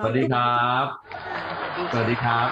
สวัสดีครับ สวัสดีครับ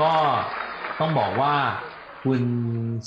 ก็ต้องบอกว่าคุณ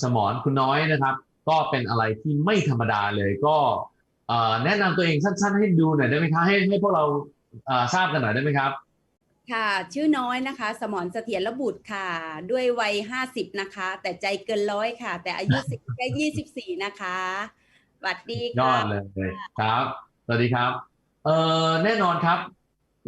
สมรคุณน้อยนะครับ ก็เป็นอะไรที่ไม่ธรรมดาเลยก็เอ่อแนะนำตัวเองสั้น ๆ ให้ดูหน่อยได้ไหมครับให้ให้พวกเราเอ่อทราบกันหน่อยได้ไหมครับ ค่ะ ชื่อน้อยนะคะ สมรเสถียรบุตรค่ะ ด้วยวัยห้าสิบนะคะ แต่ใจเกินร้อยค่ะ แต่อายุสิแค่ยี่สิบสี่นะคะสวัสดียอค่ะดเลยครับ สวัสดีครับ เอ่อแน่นอนครับ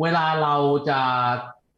เวลาเราจะ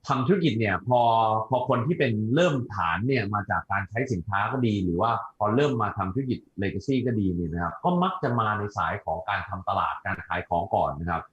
ทำธุรกิจเนี่ยพอพอคนที่เป็นเริ่มฐานเนี่ยมาจากการใช้สินค้าก็ดี หรือว่าพอเริ่มมาทำธุรกิจเลก a ซี่ก็ดีเนี่ยนะครับก็มักจะมาในสายของการทำตลาดการขายของก่อนนะครับ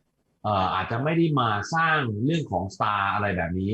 เอ่ออาจจะไม่ได้มาสร้างเรื่องของสตาร์อะไรแบบนี้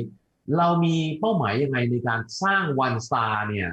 เรามีเป้าหมายยังไงในการสร้างวันสตาร์เนี่ย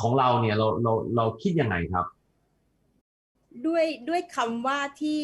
ของเราเนี่ยเราเราเราคิดยังไงครับ ด้วยด้วยคำว่าที่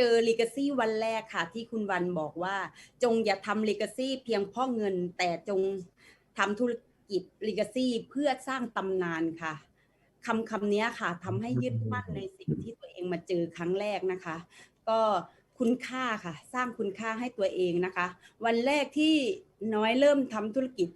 เจอ Legacy วันแรกค่ะ ที่คุณวันบอกว่า จงอย่าทำ Legacy เพียงเพ่อเงิน แต่จงทำธุรกิจ Legacy เพื่อสร้างตำนานค่ะคำคำนี้ค่ะทำให้ยึดมั่นในสิ่งที่ตัวเองมาเจอครั้งแรกนะคะ ก็คุณค่าค่ะ สร้างคุณค่าให้ตัวเองนะคะ วันแรกที่น้อยเริ่มทำธุรกิจ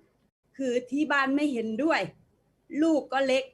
คือที่บ้านไม่เห็นด้วย ลูกก็เล็ก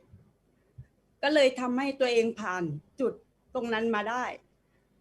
ก็เลยทำให้ตัวเองผ่านจุดตรงนั้นมาได้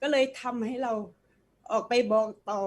ก็เลยทำให้เราออกไปบอกต่อ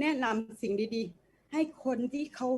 แนะนำสิ่งดีๆ ให้คนที่เขา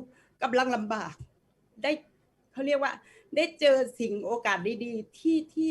กำลังลำบาก ได้เขาเรียกว่า ได้เจอสิ่งโอกาสดีๆ ที่ที่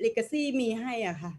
เลกาซี่มีให้อะค่ะ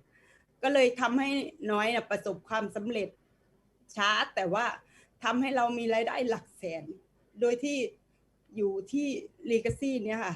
ก็เลยทำให้น้อยนะประสบความสำเร็จช้าแต่ว่าทำให้เรามีรายได้หลักแสน โดยที่อยู่ที่เลกาซี่เนี่ยค่ะ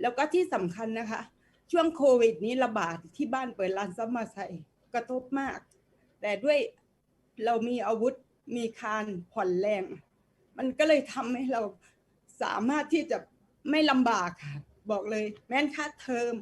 แล้วก็ที่สำคัญนะคะ ช่วงโควิดนี้ระบาดที่บ้านเปิดร้านซัมมาไซ กระทบมาก แต่ด้วยเรามีอาวุธมีคานผ่อนแรง มันก็เลยทำให้เราสามารถที่จะไม่ลำบากค่ะบอกเลย แม้นค่าเทอม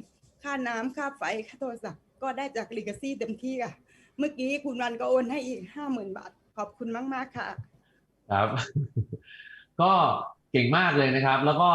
ค่าน้ำค่าไฟค่าโทรศัพท์ก็ได้จากลีกซี่เต็มที่ค่ะ เมื่อกี้คุณวันก็โอนให้อีกห้าหมื่นบาท ขอบคุณมาก ๆ ค่ะ ครับ ก็เก่งมากเลยนะครับ แล้วก็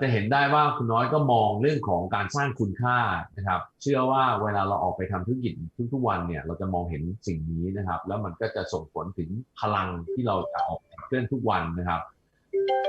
จะเห็นได้ว่าคุณน้อยก็มองเรื่องของการสร้างคุณค่านะครับ เชื่อว่าเวลาเราออกไปทำธุรกิจทุกๆวันเนี่ยเราจะมองเห็นสิ่งนี้นะครับ แล้วมันก็จะส่งผลถึงพลังที่เราจะออกไปเคลื่อนทุกวันนะครับ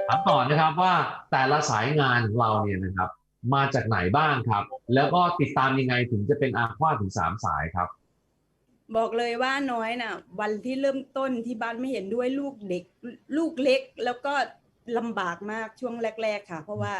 ถามต่อนะครับว่าแต่ละสายงานเราเนี่ยนะครับ มาจากไหนบ้างครับ แล้วก็ติดตามยังไงถึงจะเป็นอาควาถึงสามสายครับ บอกเลยว่าน้อยน่ะ วันที่เริ่มต้นที่บ้านไม่เห็นด้วยลูกเด็ก ลูกเล็กแล้วก็ ลำบากมากช่วงแรก ๆ ค่ะ เพราะว่า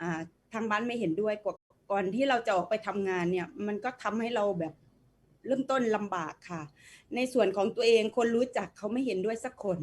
อ่าทางบ้านไม่เห็นด้วยก่อนก่อนที่เราจะออกไปทำงานเนี่ย มันก็ทำให้เราแบบเริ่มต้นลำบากค่ะ ในส่วนของตัวเองคนรู้จักเขาไม่เห็นด้วยสักคน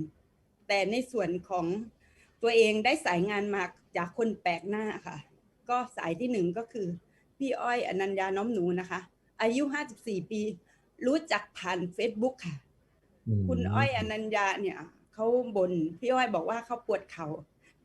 แต่ในส่วนของตัวเองได้สายงานมาจากคนแปลกหน้าค่ะ ก็สายที่หนึ่งก็คือพี่อ้อยอนัญญาน้อมหนูนะคะ อายุ 54 ปี รู้จักผ่าน Facebook ค่ะ คุณอ้อยอนัญญาเนี่ย เขาบน่นพี่อ้อยบอกว่าเขาปวดเขา่า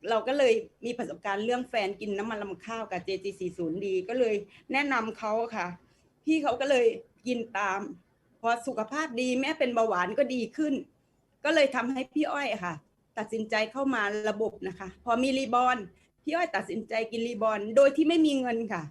เราก็เลยมีประสบการณ์เรื่องแฟนกินน้ำมันลำข้าวกับ JG40 ดีก็เลยแนะนำเขาค่ะ พี่เขาก็เลยกินตาม พอสุขภาพดีแม้เป็นเบาหวานก็ดีขึ้น ก็เลยทำให้พี่อ้อยค่ะ ตัดสินใจเข้ามาระบบนะคะ พอมีรีบอลพี่อ้อยตัดสินใจกินรีบอลโดยที่ไม่มีเงินค่ะ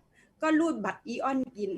ก็รูดบัตรอีออนกิน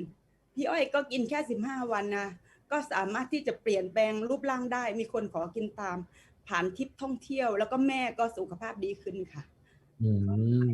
พี่อ้อยก็กินแค่ 15 วันนะก็สามารถที่จะเปลี่ยนแปลงรูปร่างได้ มีคนขอกินตาม ผ่านทริปท่องเที่ยว แล้วก็แม่ก็สุขภาพดีขึ้นค่ะอื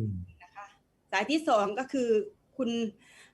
มนะคะ สายที่สองก็คือคุณ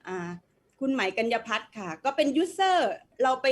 อ่าคุณไหมกัญญพัฒน์ค่ะ ก็เป็นยูเซอร์เราไป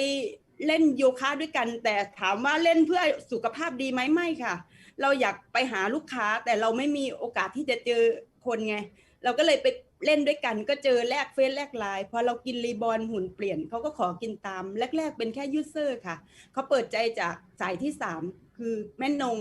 เล่นโยคะด้วยกัน แต่ถามว่าเล่นเพื่อสุขภาพดีไหมไม่ค่ะ เราอยากไปหาลูกค้าแต่เราไม่มีโอกาสที่จะเจอคนไง เราก็เลยไปเล่นด้วยกันก็เจอแลกเฟซแลกไลน์พอเรากินรีบอลหุ่นเปลี่ยนเขาก็ขอกินตามแรก ๆ เป็นแค่ยูเซอร์ค่ะเขาเปิดใจจากสายที่สามคือแม่นง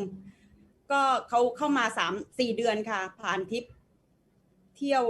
ก็เขาเข้ามาสามสี่เดือนค่ะ ผ่านทริปเที่ยว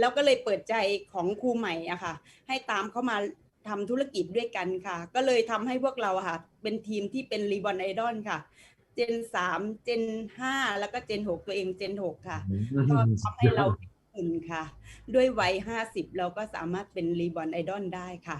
แล้วก็เลยเปิดใจของครูใหม่อะค่ะ ให้ตามเข้ามาทำธุรกิจด้วยกันค่ะ ก็เลยทำให้พวกเราอะค่ะ เป็นทีมที่เป็นรีบอนไอดอลค่ะ เจนสามเจนห้าแล้วก็เจนหกตัวเองเจนหกค่ะก็ทำให้เรา หุ่นค่ะ ด้วยวัยห้าสิบเราก็สามารถเป็นรีบอนไอดอลได้ค่ะ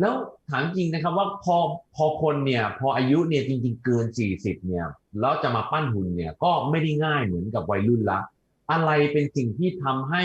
แล้วถามจริงนะครับว่าพอพอคนเนี่ยพออายุเนี่ยจริง ๆ เกิน40เนี่ยแล้วจะมาปั้นหุ่นเนี่ยก็ไม่ได้ง่ายเหมือนกับวัยรุ่นละ อะไรเป็นสิ่งที่ทำให้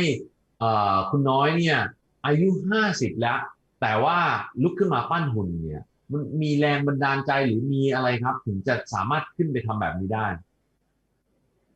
อ่อคุณน้อยเนี่ยอายุ50แล้ว แต่ว่าลุกขึ้นมาปั้นหุ่นเนี่ยมันมีแรงบันดาลใจหรือมีอะไรครับ ถึงจะสามารถขึ้นไปทำแบบนี้ได้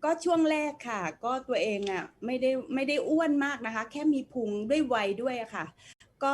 ก็ช่วงแรกค่ะ ก็ตัวเองอะไม่ได้ไม่ได้อ้วนมากนะคะ แค่มีพุงด้วยวัยด้วยค่ะ ก็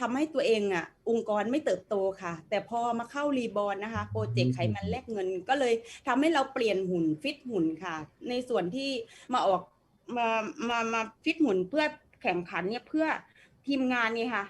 ทำให้ตัวเองอะ องค์กรไม่เติบโตค่ะ แต่พอมาเข้ารีบอร์นนะคะโปรเจกต์ไขมันแลกเงิน ก็เลยทำให้เราเปลี่ยนหุ่นฟิตหุ่นค่ะ ในส่วนที่มาออกมามามาฟิตหุ่นเพื่อแข่งขันเนี่ยเพื่อทีมงานนี่ค่ะ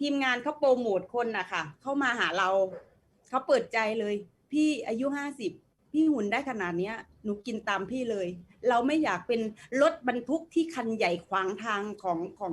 ทีมงานเขาโปรโมทคนนะคะเข้ามาหาเราเขาเปิดใจเลย พี่อายุห้าสิบ พี่หุ่นได้ขนาดเนี้ยหนูกินตามพี่เลย เราไม่อยากเป็นรถบรรทุกที่คันใหญ่ขวางทางของของ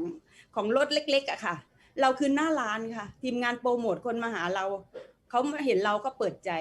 ของรถเล็กๆอะค่ะ เราคือหน้าร้านค่ะ ทีมงานโปรโมทคนมาหาเราเขามาเห็นเราก็เปิดใจ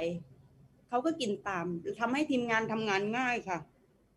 เขาก็กินตามทำให้ทีมงานทำงานง่ายค่ะ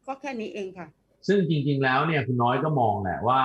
ก็แค่นี้เองค่ะ ซึ่งจริง ๆ แล้วเนี่ยคุณน้อยก็มองแหละว่า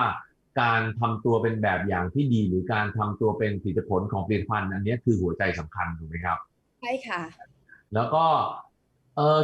การทำตัวเป็นแบบอย่างที่ดี หรือการทำตัวเป็นผลิตผลของผลิตภัณฑ์อันเนี้ยคือหัวใจสำคัญถูกไหมครับ ใช่ค่ะ แล้วก็เออ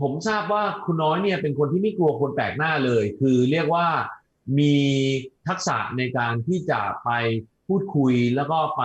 ผมทราบว่าคุณน้อยเนี่ยเป็นคนที่ไม่กลัวคนแปลกหน้าเลย คือเรียกว่ามีทักษะในการที่จะไปพูดคุยแล้วก็ไป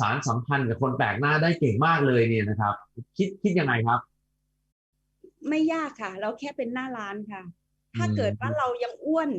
สารสัมพันธ์กับคนแปลกหน้าได้เก่งมากเลยเนี่ยนะครับ คิดคิดยังไงครับ ไม่ยากค่ะ เราแค่เป็นหน้าร้านค่ะ ถ้าอืมเกิดว่าเรายังอ้วน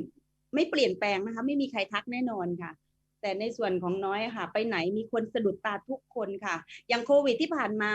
ไม่เปลี่ยนแปลงนะคะ ไม่มีใครทักแน่นอนค่ะ แต่ในส่วนของน้อยอะค่ะ ไปไหนมีคนสะดุดตาทุกคนค่ะ อย่างโควิดที่ผ่านมา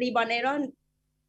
รีบอ n ไอรอน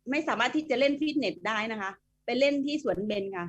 ไม่สามารถที่จะเล่นฟิตเนสได้นะคะ ไปเล่นที่สวนเบนค่ะ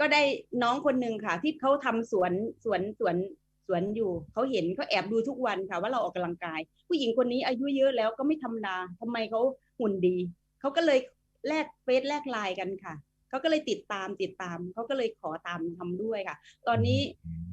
ก็ได้น้องคนหนึ่งค่ะ ที่เขาทำสวนสวนสวนสวนอยู่เขาเห็นเขาแอบดูทุกวันค่ะ ว่าเราออกกำลังกาย ผู้หญิงคนนี้อายุเยอะแล้วก็ไม่ธรรมดาทำไมเขาหุ่นดีเขาก็เลยแลกเฟซแลกไลน์กันค่ะเขาก็เลยติดตามติดตามเขาก็เลยขอตามทำด้วยค่ะ ตอนนี้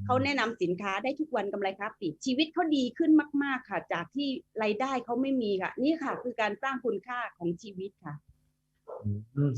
เขาแนะนำสินค้าได้ทุกวันกำไรครับปิดชีวิตเขาดีขึ้นมาก ๆ ค่ะ จากที่รายได้เขาไม่มีค่ะ นี่ค่ะ คือการสร้างคุณค่าของชีวิตค่ะ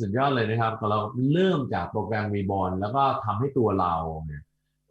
สุดยอดเลยนะครับเราเริ่มจากโปรแกรมวีบอลแล้วก็ทำให้ตัวเราเนี่ย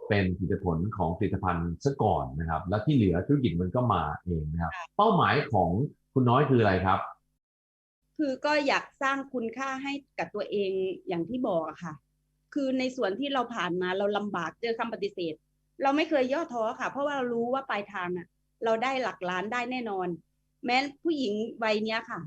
เป็นผลิตผลของผลิตภัณฑ์ซะก่อนนะครับ แล้วที่เหลือธุรกิจมันก็มาเองนะครับ เป้าหมายของคุณน้อยคืออะไรครับ คือก็อยากสร้างคุณค่าให้กับตัวเองอย่างที่บอกอะค่ะ คือในส่วนที่เราผ่านมาเราลำบากเจอคำปฏิเสธ เราไม่เคยย่อท้อค่ะ เพราะว่าเรารู้ว่าปลายทางอะเราได้หลักล้านได้แน่นอน แม้ผู้หญิงวัยเนี้ยค่ะ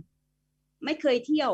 ไม่เคยเที่ยว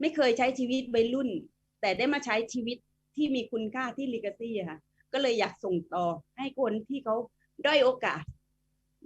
ไม่เคยใช้ชีวิตวัยรุ่น แต่ได้มาใช้ชีวิตที่มีคุณค่าที่ลีกาซี่ค่ะ ก็เลยอยากส่งต่อให้คนที่เขาด้อยโอกาส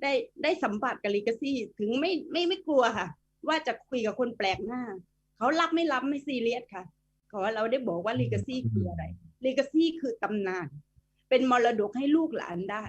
ได้ได้สัมผัสกับลีกาซี่ถึงไม่ไม่ไม่กลัวค่ะ ว่าจะคุยกับคนแปลกหน้า เขารับไม่รับไม่ซีเรียสค่ะ ขอเราได้บอกว่าลีกาซี่คืออะไรลีกาซี่คือตำนาน เป็นมรดกให้ลูกหลานได้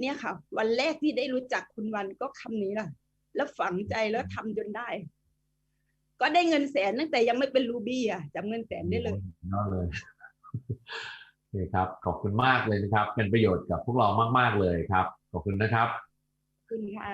เนี่ยค่ะ วันแรกที่ได้รู้จักคุณวันก็คำนี้แหละแล้วฝังใจแล้วทำจนได้ ก็ได้เงินแสนตั้งแต่ยังไม่เป็นรูบี้อะจำเงินแสนได้เลยสุดยอดเลยโอเคครับ ขอบคุณมากเลยนะครับ เป็นประโยชน์กับพวกเรามาก ๆ เลยครับ ขอบคุณนะครับขอบคุณค่ะ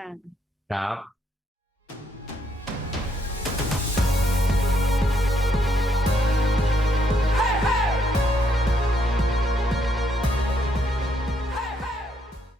ครับ